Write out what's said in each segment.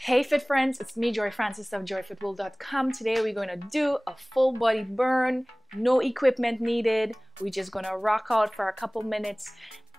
Hey Fit friends, it's me Joy Francis of joyfitworld.com. Today we're going to do a full body burn, no equipment needed. We're just going to rock out for a couple minutes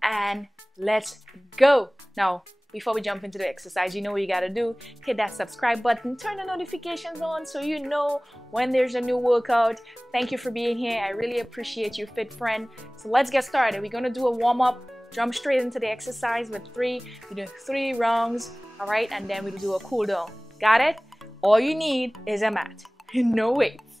and let's go. Now, before we jump into the exercise, you know what you got to do. Hit that subscribe button, turn the notifications on so you know when there's a new workout. Thank you for being here. I really appreciate you, fit friend. So let's get started. We're going to do a warm up, jump straight into the exercise with three. We do three rounds all right? And then we'll do a cool down. Got it? All you need is a mat, no weights.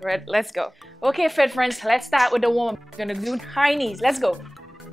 All right, let's go. Okay, fit friends, let's start with the warm up. We're gonna do high knees. Let's go.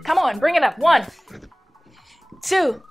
Come on, bring it up. One, two,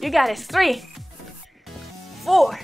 you got it. Three, four,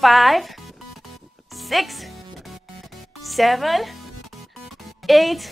five, six, seven, eight,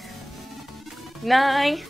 nine,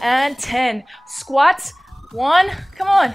and 10. Squats, one, come on,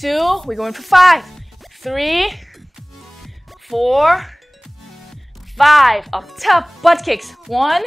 two, we're going for five, three, four, five. Up top, butt kicks. One,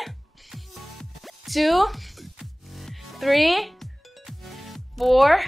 two, three, four,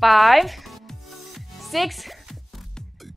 five, six,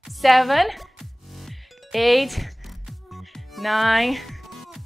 seven, eight, nine,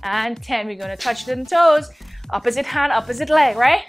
and 10. We're gonna touch the toes. Opposite hand, opposite leg, right?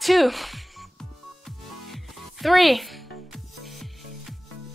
Two, three,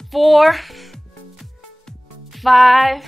four, five,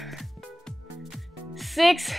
six,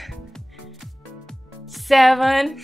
seven,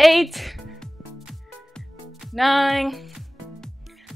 eight, nine,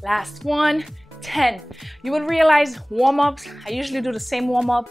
last one, 10. You will realize warm-ups, I usually do the same warm-up,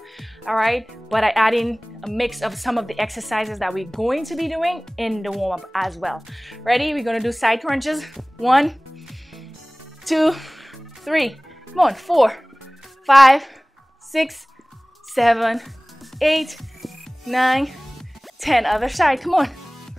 all right? But I add in a mix of some of the exercises that we're going to be doing in the warm-up as well. Ready? We're gonna do side crunches. One, two, three. Come on, four, five, six, seven, eight, nine, ten. Other side, come on.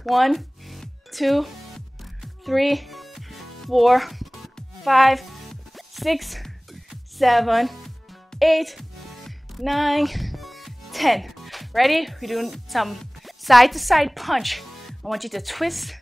One, two, three, four, five, six, seven, eight, nine, ten. Ready? We're doing some side to side punch. I want you to twist,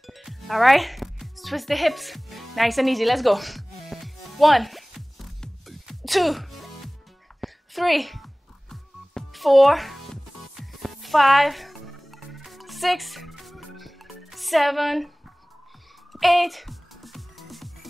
all right? Twist the hips, nice and easy. Let's go. One, two, three, four, five, six, seven, eight,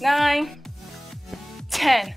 nine, ten.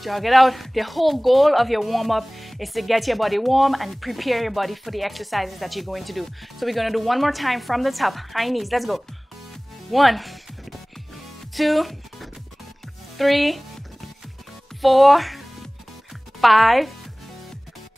Jog it out. The whole goal of your warm up is to get your body warm and prepare your body for the exercises that you're going to do. So we're gonna do one more time from the top, high knees. Let's go. One, two, three, four, five,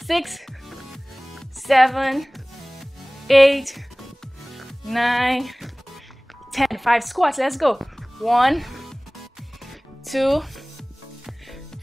six, seven, eight, nine, ten. Five squats. Let's go. One, two,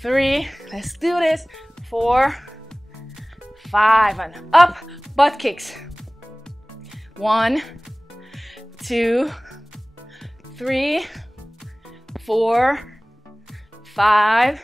three. Let's do this. Four, five, and up. Butt kicks. One, two, three, four, five,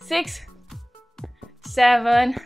six, seven,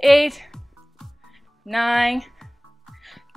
eight, nine,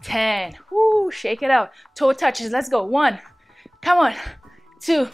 ten. Woo, shake it out. Toe touches. Let's go. One. Come on. Two,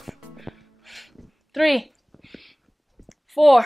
three, four,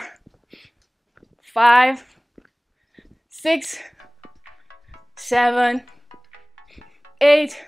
five, six, seven, eight,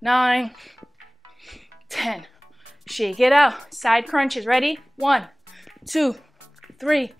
nine, ten. 10. Shake it out. Side crunches. Ready? One, two, three,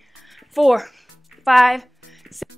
four, five, six,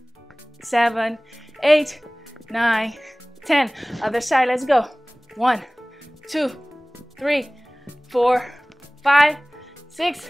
seven, eight, nine, ten. Other side. Let's go. One, two, three, four, five, six,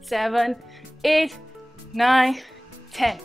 seven, eight, nine, ten.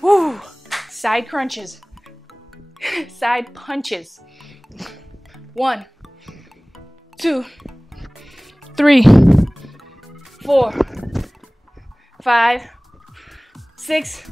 Woo! Side crunches. Side punches. One, two, three, four, five, six,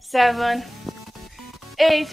seven, eight,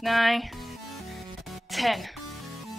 nine, ten.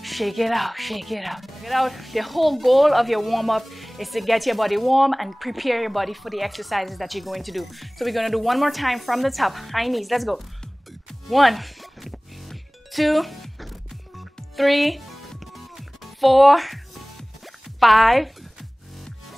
Shake it out, shake it out, shake it out. The whole goal of your warm up is to get your body warm and prepare your body for the exercises that you're going to do. So we're gonna do one more time from the top, high knees. Let's go. One, two, three, four, five,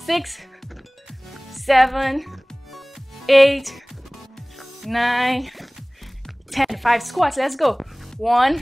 six, seven, eight, nine, ten. Five squats. Let's go. One,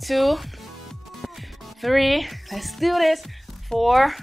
two, three. Let's do this. Four,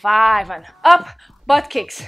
five, and up. Butt kicks.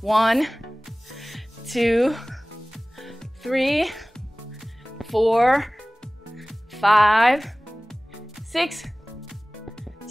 One, two, three, four, five, six,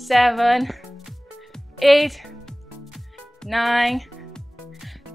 seven, eight, nine,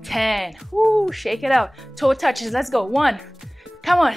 ten. Woo, shake it out. Toe touches. Let's go. One. Come on.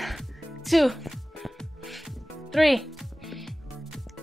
Two, three,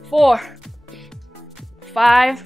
four, five,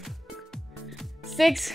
six,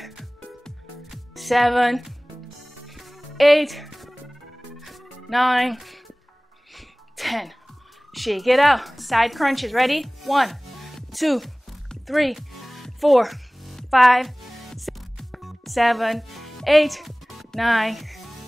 seven, eight, nine, ten. Shake it out. Side crunches. Ready? One, two, three, four, five, six, seven, eight, nine,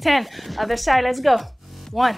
ten. Other side. Let's go. One,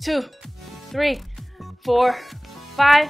two, three, four, five,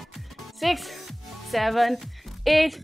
six, seven, eight,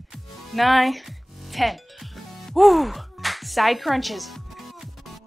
nine, ten. Woo! Side crunches.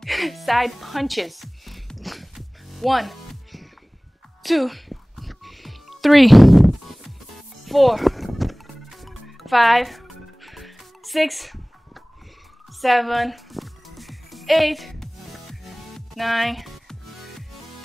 Side punches. One, two, three, four, five, six, seven, eight, nine,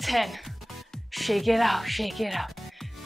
ten. Shake it out, shake it out,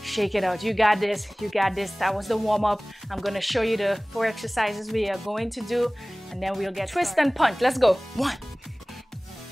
shake it out. You got this, you got this. That was the warm up. I'm gonna show you the four exercises we are going to do, and then we'll get twist and punch. Let's go. One,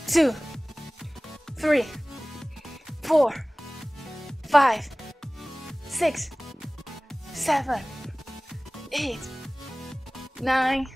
two, three, four, five, six, seven, eight, nine,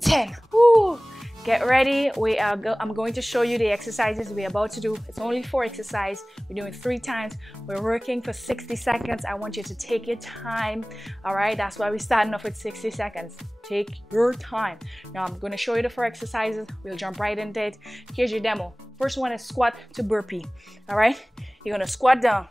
ten. Woo! Get ready. We are go I'm going to show you the exercises we're about to do. It's only four exercises. We're doing three times. We're working for 60 seconds. I want you to take your time. All right, that's why we're starting off with 60 seconds. Take your time. Now I'm going to show you the four exercises. We'll jump right into it. Here's your demo. First one is squat to burpee. All right, you're gonna squat down,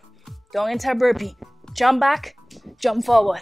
into a burpee, jump back, jump forward.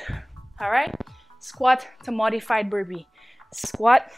All right, squat to modified burpee. Squat,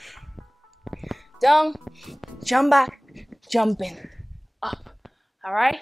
down, jump back, jumping, up. All right,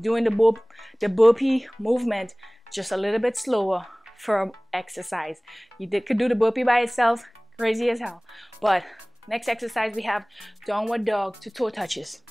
doing the burp, the burpee movement just a little bit slower for exercise. You did, could do the burpee by itself, crazy as hell. But next exercise we have downward dog to toe touches.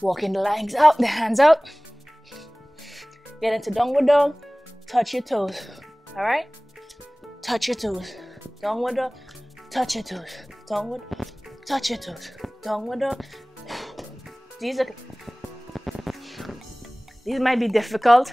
Walking the legs out, the hands out. Get into downward dog, touch your toes. All right, touch your toes. Downward dog, touch your toes. Downward, touch your toes. Downward dog. These are these might be difficult.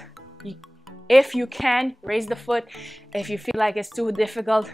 If you can, raise the foot. If you feel like it's too difficult,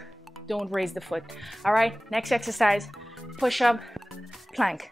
don't raise the foot. All right, next exercise, push up, plank.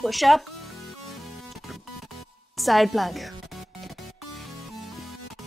Push up, side plank.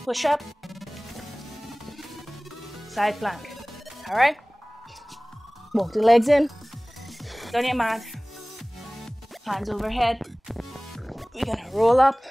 Push up, side plank. All right, walk the legs in, Don't get mad. hands overhead. We're gonna roll up,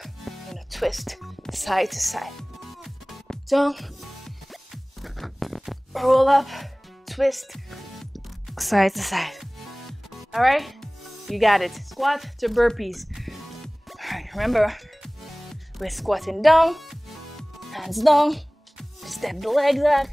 we're gonna twist side to side. Down, roll up, twist, side to side. All right, you got it. Squat to burpees. Remember, we're squatting down, hands down, step the legs out,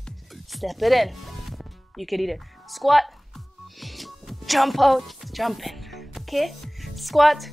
step it in. You could either squat, jump out, jump in. Okay, squat,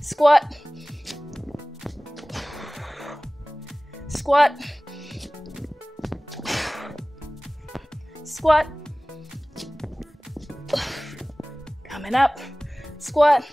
squat, squat, squat, coming up, squat,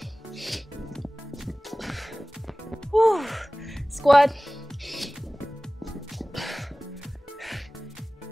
Whew. squat.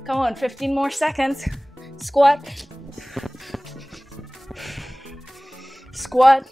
Come on, 15 more seconds. Squat, squat.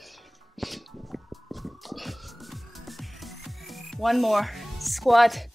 One more, squat.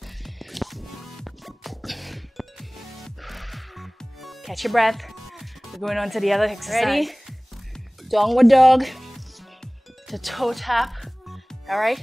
Catch your breath. We're going on to the other exercise. Ready? Downward dog to toe tap All right.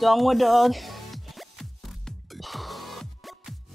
Downward dog.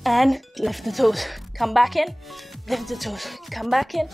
And lift the toes. Come back in. Lift the toes. Come back in.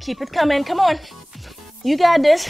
Keep it coming. Come on. You got this.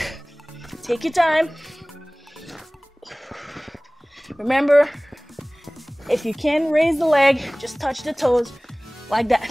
Take your time. Remember, if you can raise the leg, just touch the toes like that.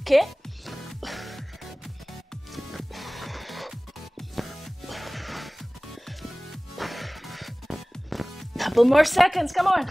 Okay? Couple more seconds, come on.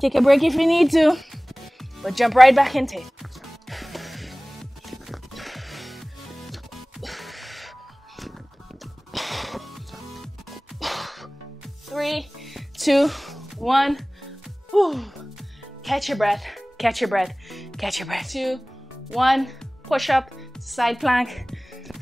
Take a break if you need to, but jump right back into it. Three, two, one. Whew. Catch your breath, catch your breath, catch your breath. Two, one, push up, side plank.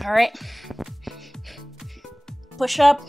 All right. Push up,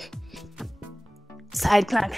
side plank.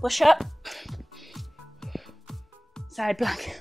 Push up, side plank.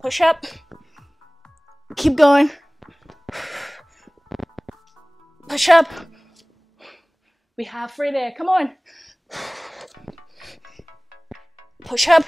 Push up, keep going. Push up. We halfway there. Come on. Push up.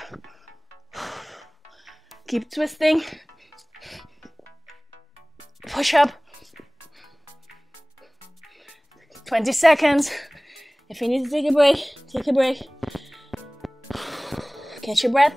Keep twisting. Push up. 20 seconds. If you need to take a break, take a break. Catch your breath.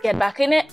Get back in it.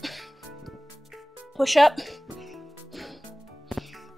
Push up.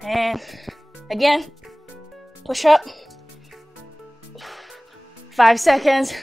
And again, push up. Five seconds.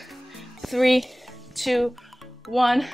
Three, two, one.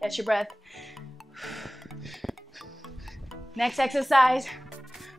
Catch your breath. Next exercise,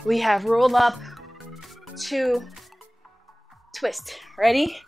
we have roll up, two, twist. Ready?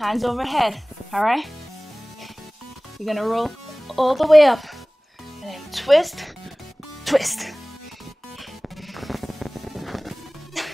Hands overhead. All right? You're gonna roll all the way up and then twist, twist.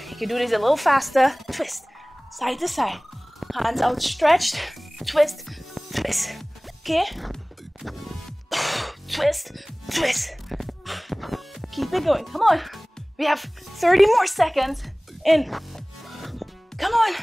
You can do this a little faster. Twist, side to side. Hands outstretched. Twist, twist. Okay? Twist, twist. Keep it going. Come on. We have 30 more seconds. In. Come on.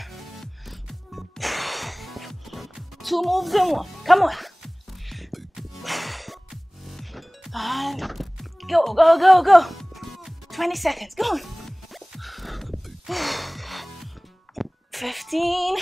Two moves in one. Come on. And go, go, go, go. 20 seconds. Go on. 15.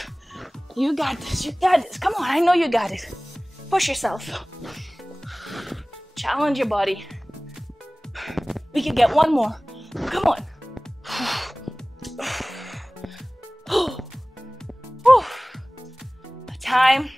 You got this. You got this. Come on. I know you got it. Push yourself. Challenge your body. We can get one more. Come on. Time.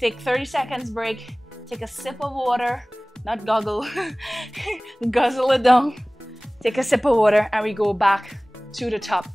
Take 30 seconds break. Take a sip of water. Not goggle. Guzzle it down. Take a sip of water and we go back to the top.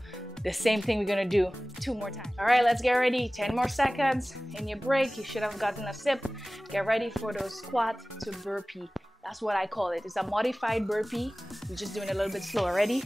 The same thing we're gonna do two more times. All right, let's get ready. 10 more seconds. In your break, you should have gotten a sip. Get ready for those squat to burpee. That's what I call it. It's a modified burpee. We're just doing a little bit slower. Ready?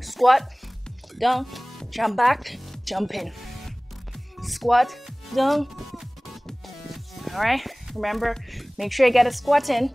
Squat, down, jump back, jump in. Squat, down. All right, remember, make sure you get a squat in.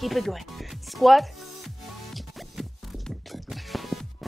Keep it going. Squat.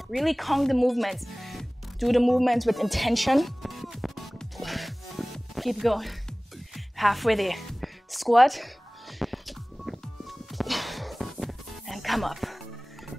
Really count the movements. Do the movements with intention. Keep going. Halfway there. Squat. And come up.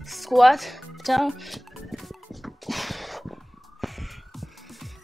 Squat, down.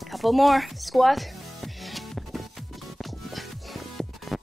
Couple more. Squat.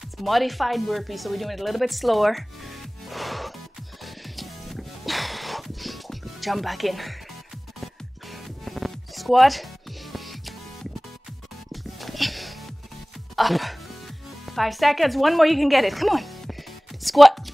It's modified burpee, so we're doing it a little bit slower. Jump back in. Squat. Up. Five seconds. One more, you can get it. Come on. Squat.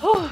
Whew.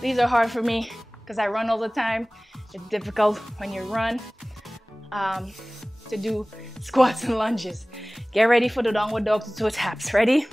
These are hard for me because I run all the time. It's difficult when you run um, to do squats and lunges. Get ready for the downward dog to toe taps. Ready?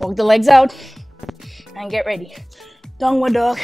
Walk the legs out and get ready. Downward dog.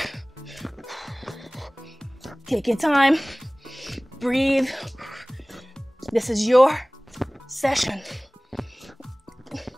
Take your time. breathe. This is your session.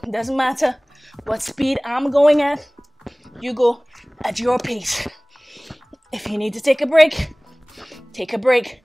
Doesn't matter what speed I'm going at, you go at your pace. If you need to take a break, take a break.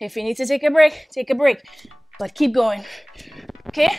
If you need to take a break, take a break. But keep going. Okay?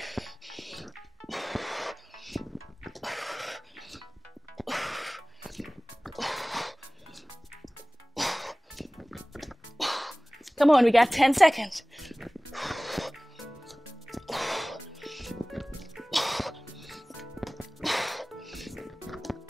Come on, we got 10 seconds.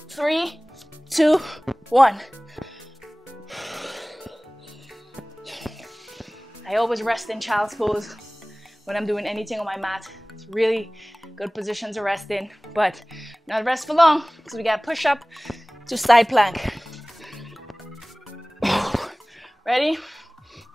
Three, two, one. I always rest in child's pose when I'm doing anything on my mat. It's really good position to rest in, but not rest for long because we got push up to side plank. Ready?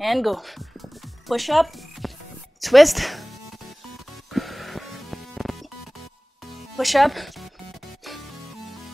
And go. Push up, twist, push up,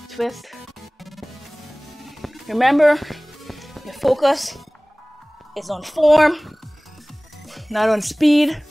twist. Remember, your focus is on form, not on speed.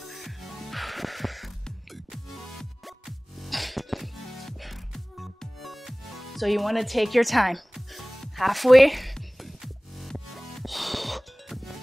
So you want to take your time. Halfway.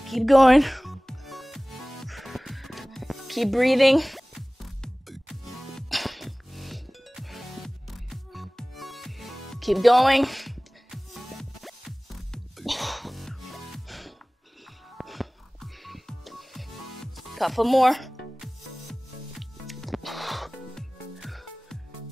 Keep going. Keep breathing. Keep going. Couple more.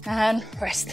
And rest.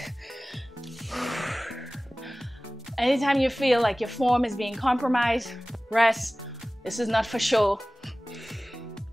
Anytime you feel like your form is being compromised, rest. This is not for show.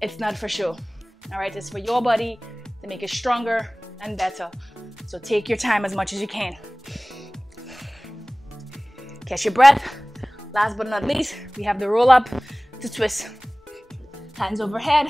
It's not for show. All right, it's for your body to make it stronger and better. So take your time as much as you can. Catch your breath. Last but not least, we have the roll up to twist. Hands overhead,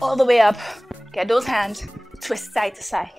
all the way up. Get those hands, twist side to side.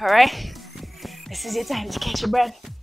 All right, this is your time to catch your breath.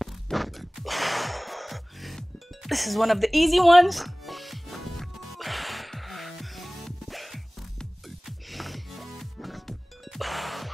This is one of the easy ones.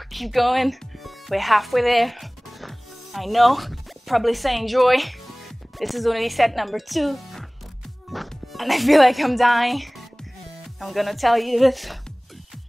Keep going. We're halfway there. I know, probably saying joy. This is only set number two. And I feel like I'm dying. I'm gonna tell you this.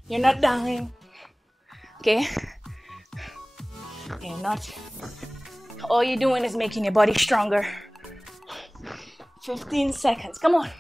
You're not dying. Okay? You're not. All you're doing is making your body stronger. 15 seconds. Come on.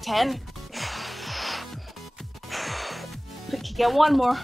10. We can get one more.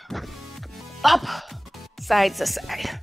Up. Side to side.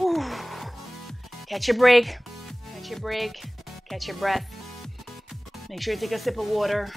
Ooh. Catch your break. Catch your break. Catch your breath. Make sure you take a sip of water.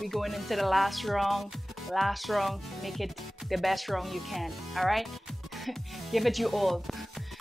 We're going into the last round. Last round. Make it the best round you can. All right? Give it you all.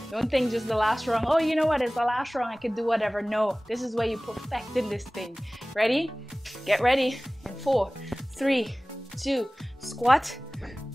Don't think just the last rung, oh, you know what, it's the last rung, I could do whatever. No, this is where you perfected this thing. Ready? Get ready. In four, three, two, squat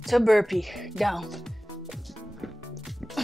to burpee. Down.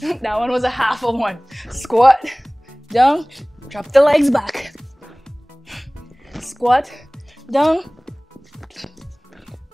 that one was a half of one. Squat, down, drop the legs back. Squat, down.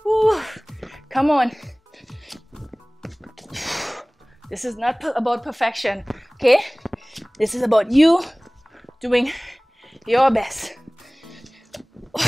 Woo. Come on. This is not about perfection, okay? This is about you doing your best.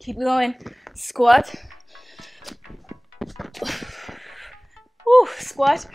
Keep going. Squat. Woo, squat.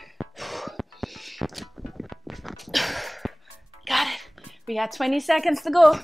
Got it. We got 20 seconds to go.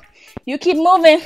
You keep moving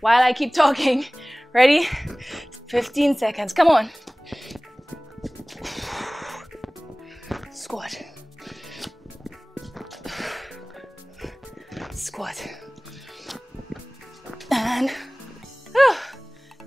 while I keep talking. Ready? 15 seconds. Come on.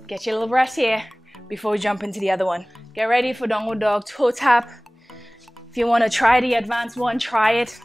Get your little rest here before we jump into the other one. Get ready for downward dog toe tap. If you want to try the advanced one, try it.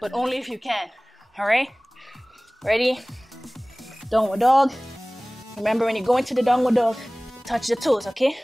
But only if you can. All right? Ready? Downward dog. Remember when you go into the downward dog, touch the toes, okay?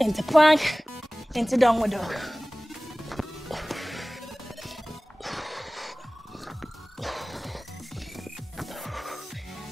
Into plank, into downward dog.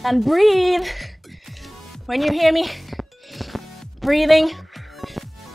And breathe. When you hear me breathing,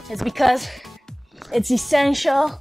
it's because it's essential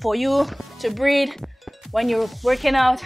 for you to breathe when you're working out.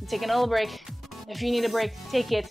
I'm taking a little break. If you need a break, take it.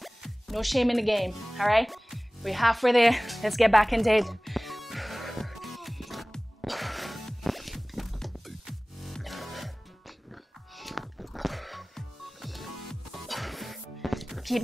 No shame in the game, all right? We're halfway there. Let's get back into it.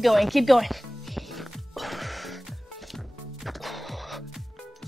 Keep going, keep going.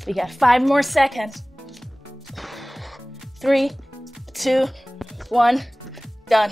We got five more seconds. Three, two, one, done.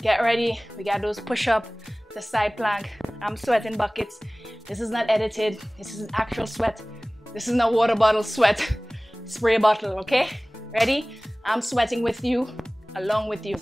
Get ready. We got those push up, the side plank. I'm sweating buckets. This is not edited. This is actual sweat. This is not water bottle sweat. Spray bottle, okay? Ready? I'm sweating with you, along with you.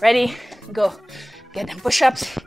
Ready? Go. Get them push ups.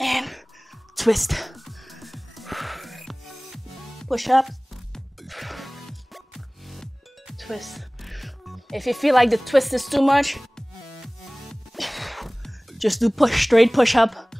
And twist. Push up. Twist. If you feel like the twist is too much, just do push, straight push up,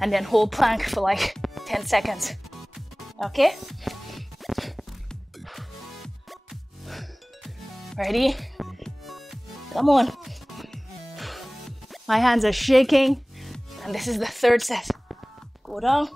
and then hold plank for like 10 seconds. Okay? Ready? Come on. My hands are shaking. And this is the third set. Go down,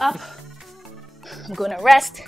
up. I'm gonna rest.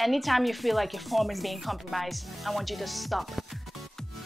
Anytime you feel like your form is being compromised, I want you to stop.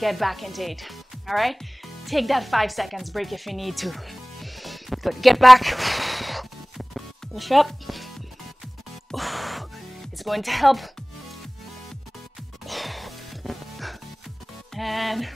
Get back into it. All right? Take that five seconds break if you need to. Good. Get back. Push up. It's going to help and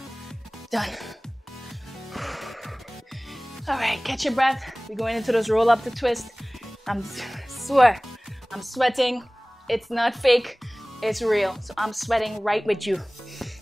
done. All right, catch your breath. We're going into those roll up to twist. I'm swear, I'm sweating. It's not fake, it's real. So I'm sweating right with you.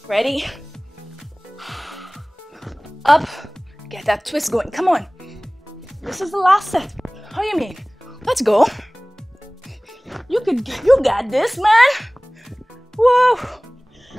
Ready? Up, get that twist going. Come on. This is the last set. How you mean? Let's go. You could, you got this, man. Whoa,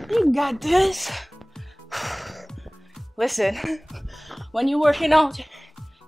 you got this. Listen, when you're working out,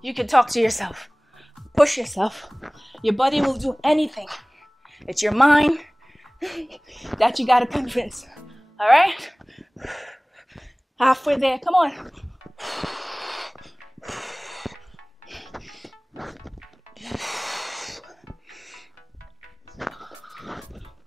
you can talk to yourself, push yourself. Your body will do anything. It's your mind that you gotta convince. All right? Halfway there, come on.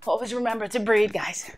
Always remember to breathe, guys.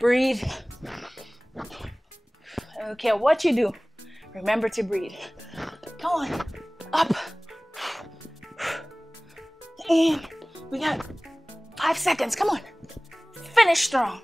Breathe. I don't care what you do, remember to breathe. Come on, up. And we got five seconds. Come on, finish strong.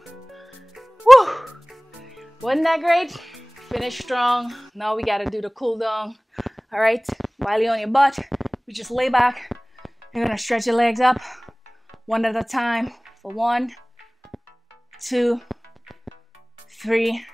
Woo! Wasn't that great? Finish strong. Now we gotta do the cool down. All right, while you're on your butt, you just lay back. You're gonna stretch your legs up one at a time for one, two, three,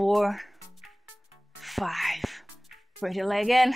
four, five. Bring your leg in,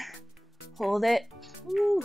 hold it. Woo.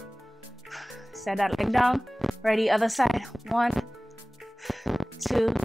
Set that leg down. Ready, other side. One, two,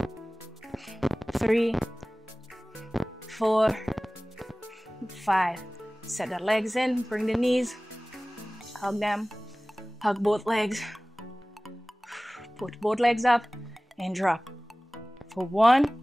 three, four, five. Set the legs in, bring the knees, hug them, hug both legs. Put both legs up and drop. For one,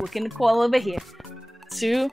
Working the core over here. Two,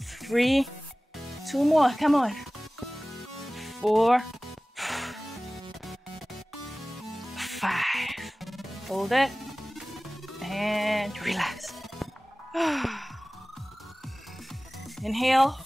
three, two more. Come on. Four, five. Hold it and relax. Inhale,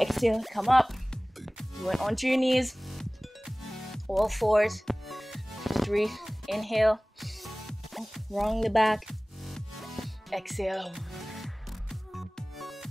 exhale, come up. Went onto your knees, all fours. Three, inhale, Wrong the back. Exhale.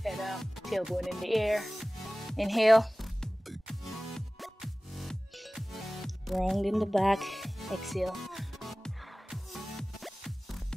Head up, tailbone in the air. Inhale. Wrong in the back. Exhale.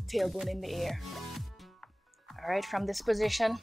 Tailbone in the air. All right, from this position,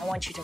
I want you to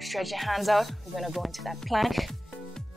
stretch your hands out. We're gonna go into that plank.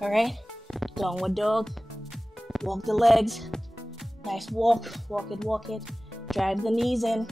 All right, downward dog. Walk the legs Nice walk, walk it, walk it. Drag the knees in.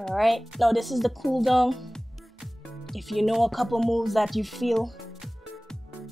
All right, now this is the cool down. If you know a couple moves that you feel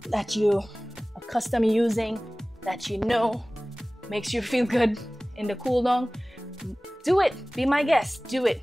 that you accustomed using, that you know makes you feel good in the cool down, do it. Be my guest. Do it.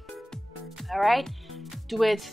All right, do it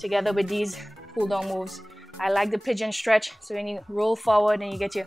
together with these cool down moves. I like the pigeon stretch. So when you roll forward and you get your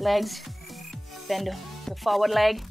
legs, bend the forward leg,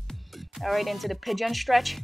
all right, into the pigeon stretch.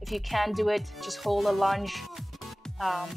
If you can't do it, just hold a lunge, um,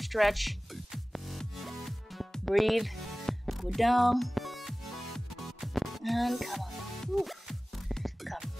stretch, breathe, go down, and come up. Come,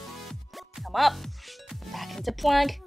come up, back into plank,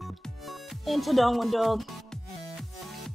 into downward dog,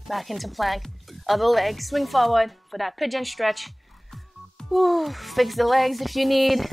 back into plank. Other leg, swing forward for that pigeon stretch. Whew. Fix the legs if you need.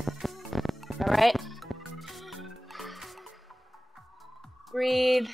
All right. breathe.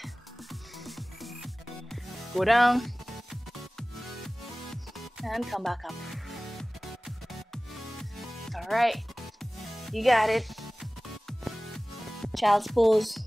Go down. And come back up. All right. You got it. Child's pose.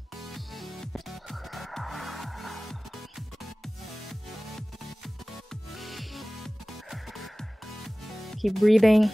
Keep breathing.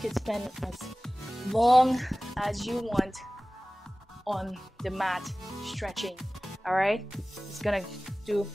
Can spend as long as you want on the mat stretching all right? It's gonna do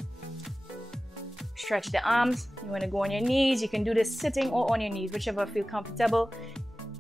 stretch the arms. You want to go on your knees. You can do this sitting or on your knees whichever feel comfortable.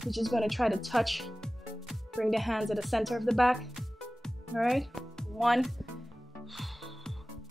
You're just going to try to touch bring the hands at the center of the back all right? One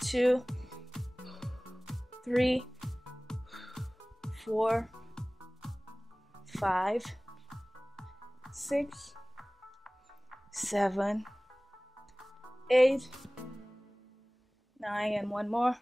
two three four five six seven, eight, nine, and one more,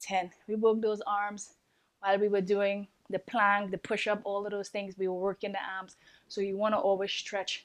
10. We worked those arms while we were doing the plank, the push up, all of those things. We were working the arms. So you want to always stretch.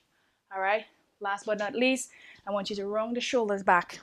All right. Last but not least, I want you to round the shoulders back.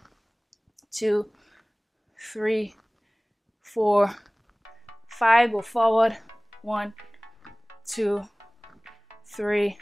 Two, three, four, five. Go forward. One, two, three,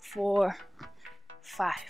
four, five.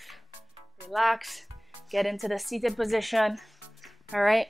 Relax, get into the seated position. All right.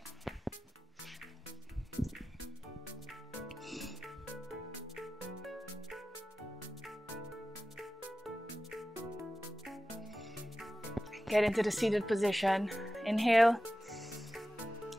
Get into the seated position. Inhale,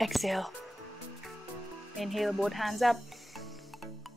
exhale. Inhale, both hands up.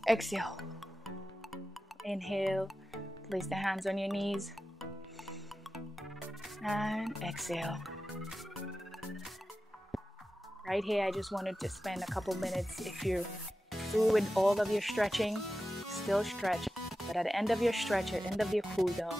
Exhale. Inhale, place the hands on your knees and exhale. Right here, I just wanted to spend a couple minutes. If you're through with all of your stretching, still stretch. But at the end of your stretch, at the end of your cool down,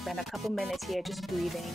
spend a couple minutes here just breathing,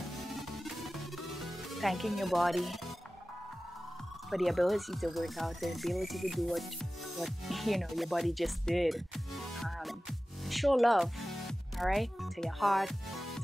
thanking your body for the ability to work out, the ability to do what, what you know your body just did. Show love, all right, to your heart,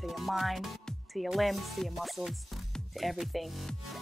to your mind, to your limbs, to your muscles, to everything.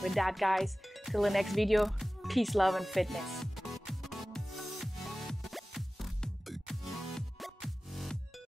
With that, guys, till the next video, peace, love, and fitness.